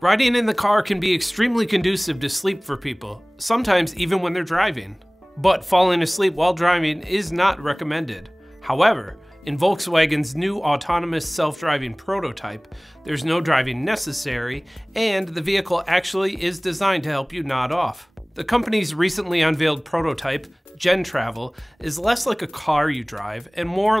Riding in the car can be extremely conducive to sleep for people, sometimes even when they're driving. But falling asleep while driving is not recommended. However, in Volkswagen's new autonomous self-driving prototype, there's no driving necessary, and the vehicle actually is designed to help you nod off. The company's recently unveiled prototype, Gen Travel, is less like a car you drive and more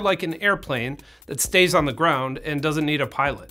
like an airplane that stays on the ground and doesn't need a pilot.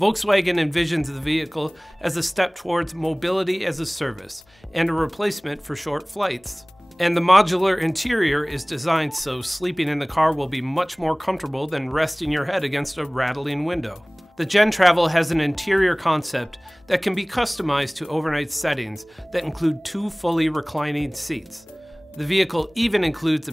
Volkswagen envisions the vehicle as a step towards mobility as a service and a replacement for short flights. And the modular interior is designed so sleeping in the car will be much more comfortable than resting your head against a rattling window. The Gen Travel has an interior concept that can be customized to overnight settings that include two fully reclining seats. The vehicle even includes a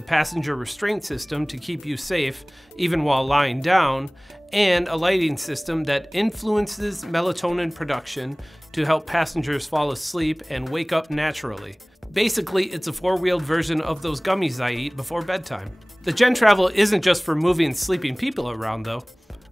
passenger restraint system to keep you safe even while lying down, and a lighting system that influences melatonin production to help passengers fall asleep and wake up naturally. Basically, it's a four-wheeled version of those gummies I eat before bedtime. The Gen Travel isn't just for moving sleeping people around though.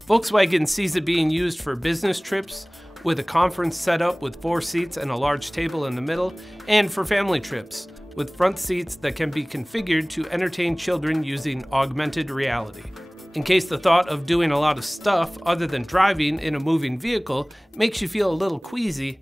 Volkswagen sees it being used for business trips, with a conference setup with four seats and a large table in the middle, and for family trips, with front seats that can be configured to entertain children using augmented reality. In case the thought of doing a lot of stuff other than driving in a moving vehicle makes you feel a little queasy,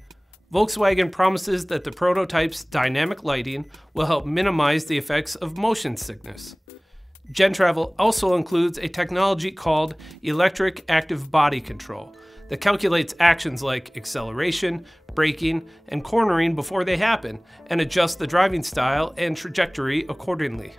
Volkswagen promises that the prototype's dynamic lighting will help minimize the effects of motion sickness. GenTravel also includes a technology called Electric Active Body Control that calculates actions like acceleration, braking, and cornering before they happen and adjusts the driving style and trajectory accordingly.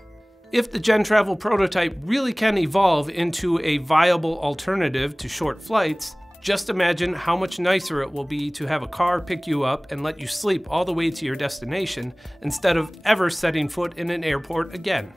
If the Gen Travel prototype really can evolve into a viable alternative to short flights, just imagine how much nicer it will be to have a car pick you up and let you sleep all the way to your destination instead of ever setting foot in an airport again.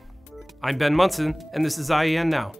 I'm Ben Munson, and this is IEN Now.